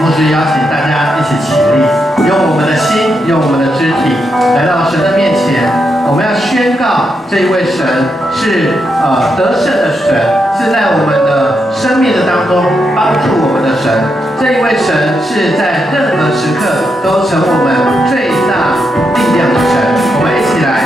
牧师邀请大家一起起立，用我们的心，用我们的肢体来到神的面前。我们要宣告这一位神是呃得胜的神，是在我们的生命的当中帮助我们的神。这一位神是在任何时刻都成我们最大力量的神。我们一起来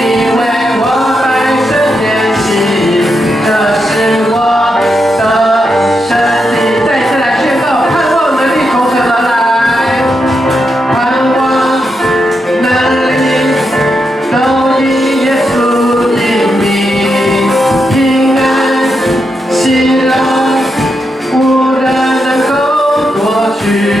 Jesus.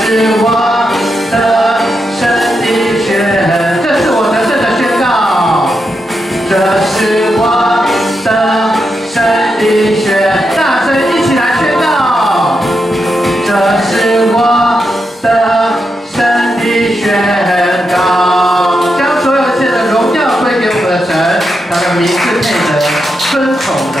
配得尊崇的。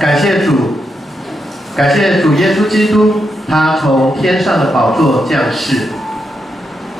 感谢主，感谢主耶稣基督，他从天上的宝座降世，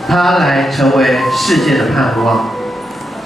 他来成为世界的盼望。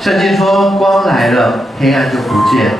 圣经说，光来了，黑暗就不见。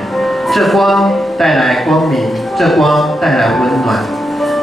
这光带来光明，这光带来温暖。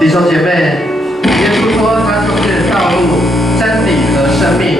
弟兄姐妹，耶稣说他就是道路、真理和生命，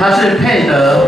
他是配得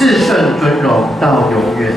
至圣尊荣到永远。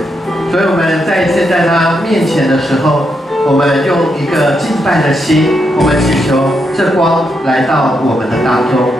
所以我们在现在他面前的时候，我们用一个敬拜的心，我们祈求这光来到我们的当中。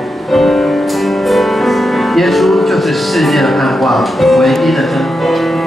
耶稣就是世界的盼望，唯一的真光。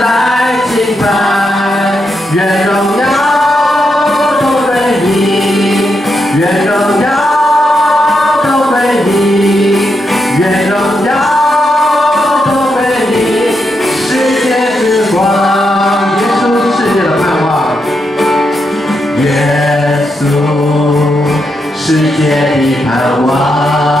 世界的盼望。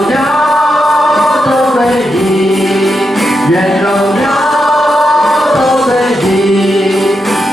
荣耀都归你，愿荣耀都归你，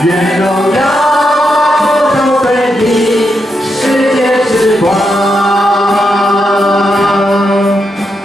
愿荣耀都归你，世界之光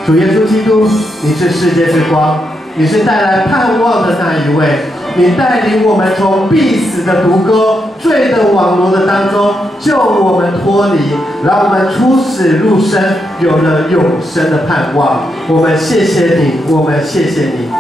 主耶稣基督，你是世界之光，你是带来盼望的那一位，你带领我们从必死的毒歌。罪的网罗的当中救我们脱离，让我们出死入生，有了永生的盼望。我们谢谢你，我们谢谢你，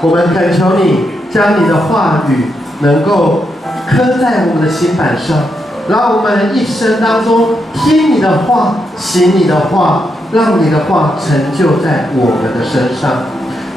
我们恳求你将你的话语能够刻在我们的心板上，让我们一生当中听你的话，行你的话，让你的话成就在我们的身上。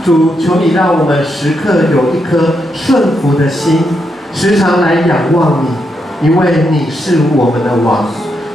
主，求你让我们时刻有一颗顺服的心，时常来仰望你，因为你是我们的王。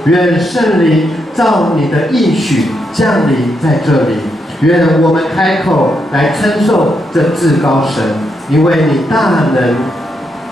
愿圣灵照你的应许降临在这里。愿我们开口来称颂这至高神，因为你大能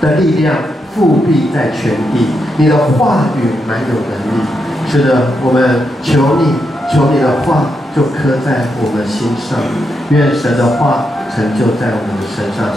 的力量复辟在全地，你的话语蛮有能力。是的，我们求你，求你的话。就刻在我们心上，愿神的话成就在我们的身上。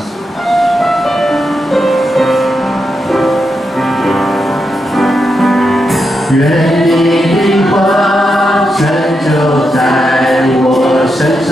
愿你的话成就在我身上，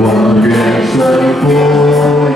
我愿顺服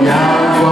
阳光。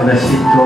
我们的心中，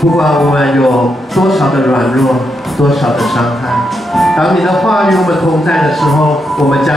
不管我们有多少的软弱，多少的伤害，当你的话与我们同在的时候，我们将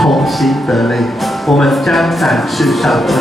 重新得力，我们将展翅上腾。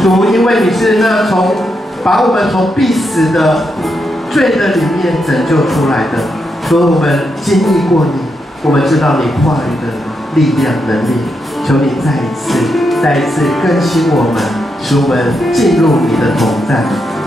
主，因为你是那从把我们从必死的罪的里面拯救出来的，所以我们经历过你，我们知道你话语的力量能力。求你再一次。再一次更新我们，使我们进入你的同在。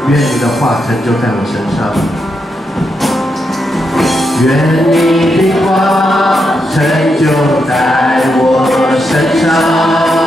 愿你的话成就在我身上。愿你的话成就在我身上。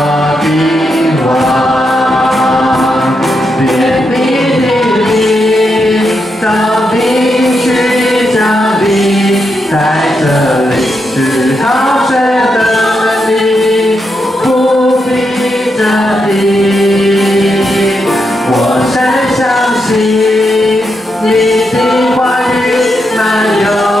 相信你的话语满有。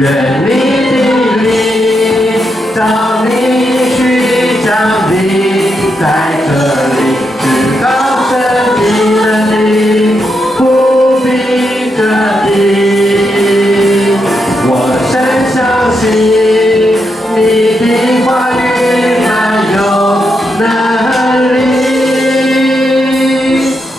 愿你的灵到你去降临在